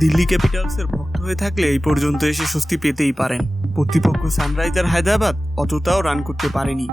দিল্লি ক্যাপিটালসের ভক্ত হয়ে থাকলে এই পর্যন্ত এসে স্বস্তি পেতেই পারেন। প্রতিপক্ষ সানরাইজার হায়দ্রাবাদ অতটাও রান করতে পারেনি।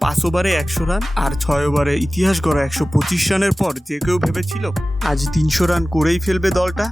পাঁচ ওভারে একশো রান আর ছয় ওভারে ইতিহাস গড়া একশো পঁচিশ রানের পর যে কেউ ভেবেছিল, আজ তিনশো রান করেই ফেলবে দলটা।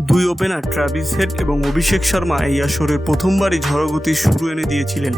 দুই ওপেনার ট্রাভিস হেড এবং অভিষেক শর্মা এই আসরের প্রথমবারই ঝড়গতির শুরু এনে দিয়েছিলেন।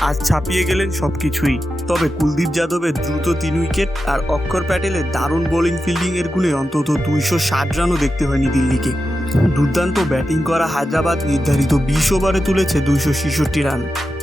আজ ছাপিয়ে গেলেন সব কিছুই তবে কুলদীপ যাদবের দ্রুত তিন উইকেট আর অক্ষর প্যাটেলের দারুণ বোলিং ফিল্ডিংয়ের গুণে অন্তত দুইশো ষাট রানও দেখতে হয়নি দিল্লিকে। দুর্দান্ত ব্যাটিং করা হায়দ্রাবাদ নির্ধারিত বিশ ওভারে তুলেছে দুইশো ছেষট্টি রান।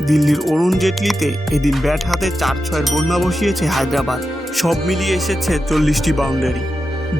দিল্লির অরুণ জেটলিতে এদিন ব্যাট হাতে চার ছয়ের বন্যা বসিয়েছে হায়দ্রাবাদ। সব মিলিয়ে এসেছে চল্লিশটি বাউন্ডারি।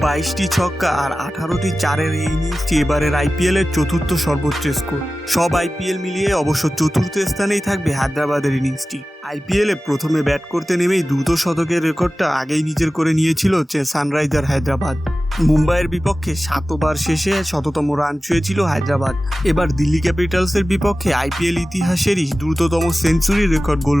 বাইশটি ছক্কা আর আঠারোটি চারের এই ইনিংসটি এবারের আইপিএল এর চতুর্থ সর্বোচ্চ স্কোর। সব আইপিএল মিলিয়ে অবশ্য চতুর্থ স্থানেই থাকবে হায়দ্রাবাদের ইনিংসটি আইপিএলে প্রথমে ব্যাট করতে নেমেই দ্রুত শতকের রেকর্ডটা আগেই নিজের করে নিয়েছিল সানরাইজার হায়দ্রাবাদ। মুম্বাইয়ের বিপক্ষে সাতবার শেষে শততম রান ছুঁয়েছিল হায়দ্রাবাদ। এবার দিল্লি ক্যাপিটালসের বিপক্ষে আইপিএল ইতিহাসেরই দ্রুততম সেঞ্চুরি রেকর্ড গোল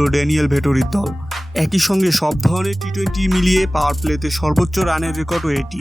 ড্যানিয়েল ভেটোরির দল। একই সঙ্গে সব ধরনের টি টোয়েন্টি মিলিয়ে পাওয়ার প্লেতে সর্বোচ্চ রানের রেকর্ডও এটি।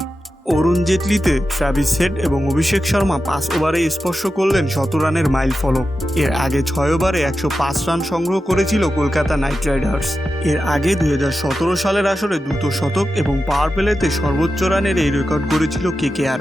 অরুণ জেটলিতে ট্রাভিস হেড এবং অভিষেক শর্মা পাঁচ ওভারে স্পর্শ করলেন শত রানের মাইল ফলক। এর আগে ছয় ওভারে একশো পাঁচ রান সংগ্রহ করেছিল কলকাতা নাইট রাইডার্স। এর আগে দু হাজার সতেরো সালের আসরে দ্রুত শতক এবং পাওয়ার প্লেতে সর্বোচ্চ রানের এই রেকর্ড করেছিল কে কেকেআর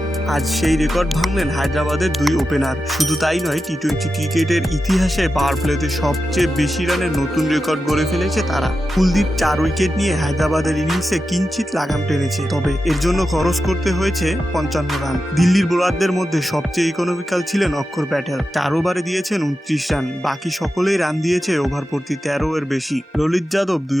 আজ সেই রেকর্ড ভাঙলেন হায়দ্রাবাদের দুই ওপেনার। শুধু তাই নয় টি টোয়েন্টি ক্রিকেটের ইতিহাসে পাওয়ার প্লেতে সবচেয়ে বেশি রানের নতুন রেকর্ড গড়ে ফেলেছে তারা। কুলদীপ চার উইকেট নিয়ে হায়দ্রাবাদের ইনিংসে কিঞ্চিত লাগাম টেনেছে। তবে এর জন্য খরচ করতে হয়েছে পঞ্চান্ন রান। দিল্লির বোলারদের মধ্যে সবচেয়ে ইকোনমিক্যাল ছিলেন অক্ষর প্যাটেল। চার ওভারে দিয়েছেন উনত্রিশ রান। বাকি সকলেই রান দিয়েছে ওভার প্রতি তেরো এর বেশি। ললিত যাদব দুই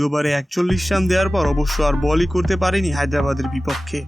ওভারে একচল্লিশ রান দেওয়ার পর অবশ্য আর বলই করতে পারেনি হায়দ্রাবাদের বিপক্ষে।